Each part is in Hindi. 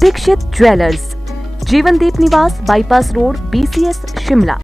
दीक्षित ज्वेलर्स। जीवनदीप निवास, bypass road BCS Shimla.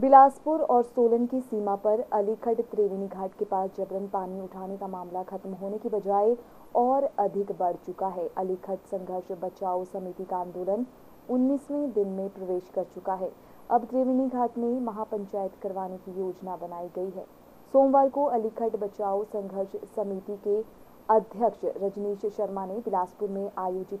Bilaspur और सोलन की सीमा पर अलीखड़ त्रिवेणी घाट के पास जबरन पानी उठाने का मामला खत्म होने की बजाय और अधिक बढ़ चुका है। अलीखड़ संघर्ष बचाओ समिति का आंदोलन 19वें दिन में प्रवेश कर चुका है। अब त्रिवेणी घाट में महापंचायत करवाने की योजना बनाई गई है। सोमवार को अलीखड़ बचाओ संघर्ष समिति के अध्यक्ष रजनीश शर्मा ने बिलासपुर में आयोजित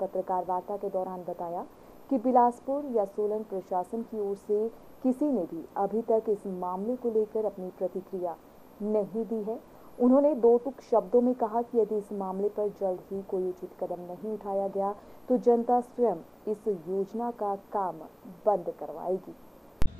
पत्रकार वार्ता के दौरान बताया कि बिलासपुर या सोलन प्रशासन की ओर से किसी ने भी अभी तक इस मामले को लेकर अपनी प्रतिक्रिया नहीं दी है। उन्होंने दो टुक शब्दों में कहा कि यदि इस मामले पर जल्द ही कोई उचित कदम नहीं उठाया गया तो जनता स्वयं इस योजना का काम बंद करवाएगी।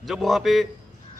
जब वहाँ पे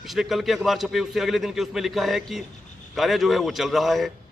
पिछले कल के अखबार छपे, उससे अगले दिन के उसमें लिखा है कि कार्य जो है वो चल रहा है।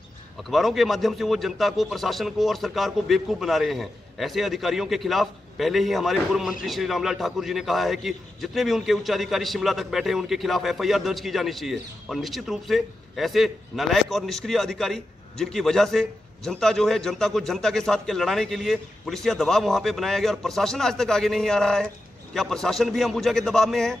अखबारों के माध्यम से वो जनता को, प्रशासन को और सरकार को बेवकूफ़ बना रहे हैं। ऐसे अधिकारियों के खिलाफ पहले ही हमारे पूर्व मंत्री श्री रामलाल ठाकुर जी ने कहा है कि जितने भी उनके उच्च अधिकारी शिमला तक बैठे हैं, उनके खिलाफ एफआईआर दर्ज की जानी चाहिए। और निश्चित रूप से ऐसे नालायक और निष्क्रिय अधिकारी जिनकी वजह से जनता जो है, जनता को जनता के साथ के लड़ाने के लिए पुलिसिया दबाव वहाँ पे बनाया गया और प्रशासन आज तक आगे नहीं आ रहा है। क्या प्रशासन भी अंबुजा के दबाव में है?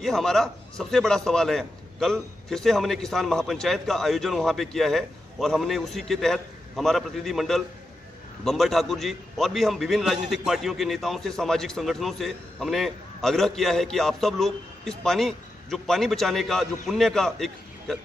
ये हमारा सबसे बड़ा सवाल है। कल फिर से हमने किसान महापंचायत का आयोजन वहाँ पे किया है। और हमने उसी के तहत हमारा प्रतिनिधिमंडल बम्बर ठाकुर जी और भी हम विभिन्न राजनीतिक पार्टियों के नेताओं से, सामाजिक संगठनों से हमने आग्रह किया है कि आप सब लोग इस पानी, जो पानी बचाने का, जो पुण्य का एक,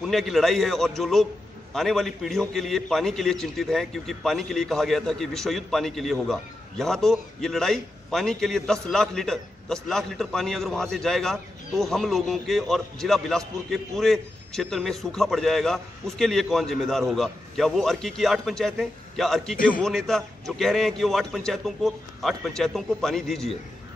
पुण्य की लड़ाई है और जो लोग आने वाली पीढ़ियों के लिए पानी के लिए चिंतित हैं, क्योंकि पानी के लिए कहा गया था कि विश्व युद्ध पानी के लिए होगा। यहाँ तो ये लड़ाई पानी के लिए 10 लाख लीटर 10 लाख लीटर पानी अगर वहाँ से जाएगा तो हम लोगों के और जिला बिलासपुर के पूरे क्षेत्र में सूखा पड़ जाएगा। उसके लिए कौन जिम्मेदार होगा? क्या वो अर्की की आठ पंचायतें? क्या अर्की के वो नेता जो कह रहे हैं कि वो आठ पंचायतों को, आठ पंचायतों को पानी दीजिए?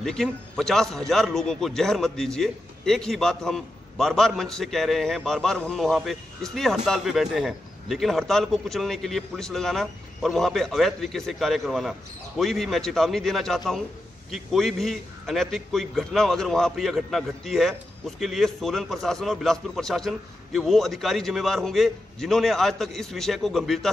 लेकिन पचास हज़ार लोगों को जहर मत दीजिए। एक ही बात हम बार बार मंच से कह रहे हैं बार बार हम वहाँ पे, इसलिए हड़ताल पे बैठे हैं। लेकिन हड़ताल को कुचलने के लिए पुलिस लगाना और वहाँ पे अवैध तरीके से कार्य करवाना, कोई भी मैं चेतावनी देना चाहता हूँ कि कोई भी अनैतिक कोई घटना, अगर वहाँ पर यह घटना घटती है, उसके लिए सोलन प्रशासन और बिलासपुर प्रशासन के वो अधिकारी जिम्मेवार होंगे, जिन्होंने आज तक इस विषय को गंभीरता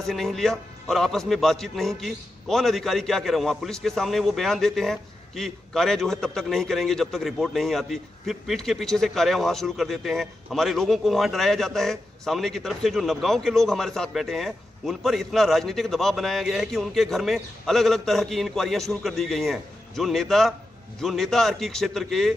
से नहीं लिया और आपस में बातचीत नहीं की। कौन अधिकारी क्या कह रहे हैं? वहाँ पुलिस के सामने वो बयान देते हैं कि कार्य जो है तब तक नहीं करेंगे जब तक रिपोर्ट नहीं आती। फिर पीठ के पीछे से कार्य वहाँ शुरू कर देते हैं। हमारे लोगों को वहाँ डराया जाता है। सामने की तरफ़ से जो नवगांव के लोग हमारे साथ बैठे हैं, उन पर इतना राजनीतिक दबाव बनाया गया है कि उनके घर में अलग अलग तरह की इंक्वायरियाँ शुरू कर दी गई हैं। जो नेता जो नेता अर्की क्षेत्र के,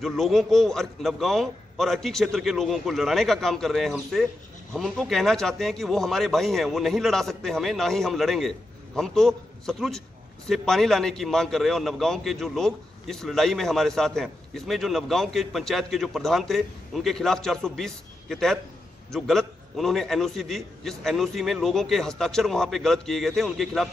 जो लोगों को नवगांव और अर्की क्षेत्र के लोगों को लड़ाने का काम कर रहे हैं हमसे, हम उनको कहना चाहते हैं कि वो हमारे भाई हैं, वो नहीं लड़ा सकते हमें, ना ही हम लड़ेंगे। हम तो सतलुज से पानी लाने की मांग कर रहे हैं और नवगांव के जो लोग इस लड़ाई में हमारे साथ हैं, इसमें जो नवगांव के पंचायत के जो प्रधान थे, उनके खिलाफ 420 के तहत जो गलत उन्होंने एनओसी दी, जिस एनओसी में लोगों के हस्ताक्षर वहाँ पे गलत किए गए थे, उनके खिलाफ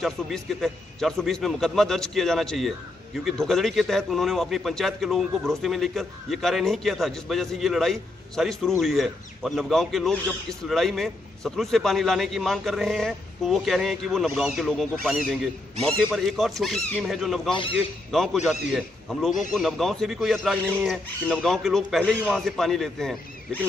420 के तहत 420 में मुकदमा दर्ज किया जाना चाहिए। क्योंकि धोखाधड़ी के तहत उन्होंने अपनी पंचायत के लोगों को भरोसे में लेकर ये कार्य नहीं किया था, जिस वजह से ये लड़ाई सारी शुरू हुई है। और नवगांव के लोग जब इस लड़ाई में सतलुज से पानी लाने की मांग कर रहे हैं तो वो कह रहे हैं कि वो नवगांव के लोगों को पानी देंगे। मौके पर एक और छोटी स्कीम है जो नवगांव के गाँव को जाती है। हम लोगों को नवगांव से भी कोई ऐतराज नहीं है कि नवगांव के लोग पहले ही वहाँ से पानी लेते हैं। लेकिन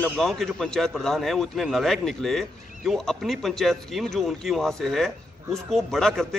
नवगांव के जो पंचायत प्रधान हैं, वो इतने नलायक निकले कि वो अपनी पंचायत स्कीम जो उनकी वहाँ से है, उसको बड़ा करते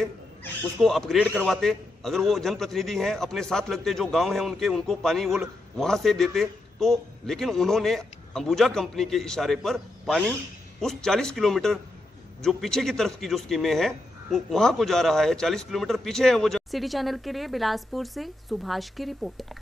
उसको अपग्रेड करवाते। अगर वो जनप्रतिनिधि हैं, अपने साथ लगते जो गाँव हैं उनके, उनको पानी वो वहाँ से देते। तो लेकिन उन्होंने अंबुजा कंपनी के इशारे पर पानी उस 40 किलोमीटर जो पीछे की तरफ़ की जो स्कीमें हैं वहाँ को जा रहा है। 40 किलोमीटर पीछे है वो सिटी चैनल के लिए बिलासपुर से सुभाष की रिपोर्ट।